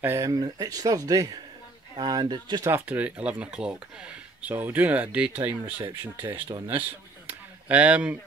Um, it's Thursday and it's just after 11 o'clock. So we're doing a daytime reception test on this. Um,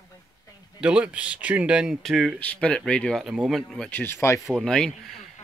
the loop's tuned in to Spirit Radio at the moment, which is 549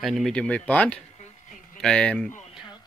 in the medium wave band. Um,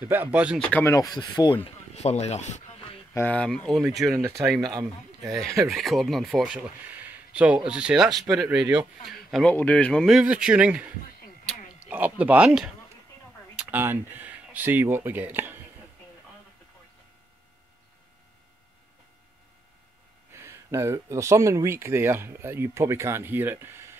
the bit of buzzing's coming off the phone, funnily enough. Um, only during the time that I'm uh, recording, unfortunately. So, as I say, that's Spirit Radio. And what we'll do is we'll move the tuning up the band and see what we get. Now, there's something weak there, uh, you probably can't hear it.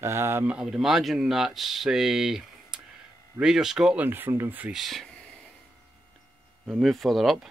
Um, I would imagine that's uh, Radio Scotland from Dumfries. We'll move further up.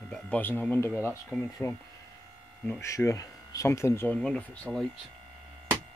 A bit of buzzing, I wonder where that's coming from. I'm not sure. Something's on, wonder if it's the lights.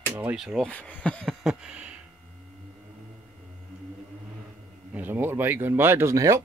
The lights are off. There's a motorbike going by, it doesn't help.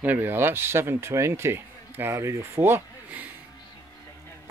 There we are, that's 720 uh, Radio 4.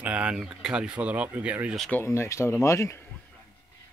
And carry further up, we'll get Radio Scotland next, I would imagine.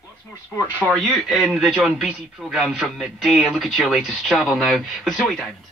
Lots more sport for you in the John Beattie programme from midday. Look at your latest travel now with Zoe Diamond.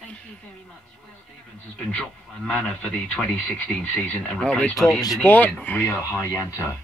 Thank you very much. Will, Stevens has been dropped by Manor for the 2016 season and Well, we replaced by the talk sport. Indonesian Rio Haryanto.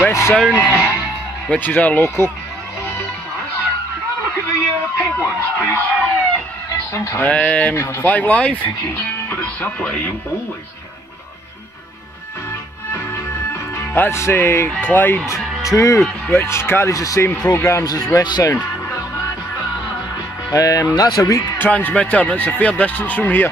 West Sound, which is our local. Look at the uh, pink ones, please. Sometimes Um, Five afford to be Live? picky, but at Subway you always can That's uh, Clyde 2, which carries the same programmes as West Sound. Um, that's a weak transmitter and it's a fair distance from here.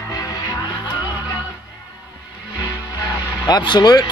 Absolute.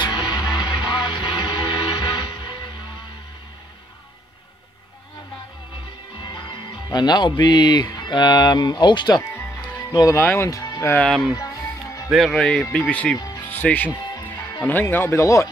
And that'll be um, Ulster, Northern Ireland. Um, they're a BBC station. And I think that'll be the lot.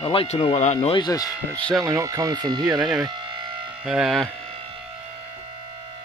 I'd like to know what that noise is. It's certainly not coming from here anyway. Uh,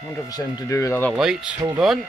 wonder if it's anything to do with other lights. Hold on.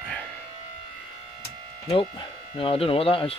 Nope. No, I don't know what that is.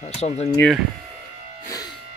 That's something new.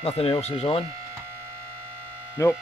Nothing else is on. Nope.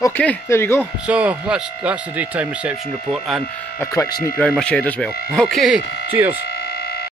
Okay, there you go. So that's that's the daytime reception report and a quick sneak round my shed as well. Okay, cheers.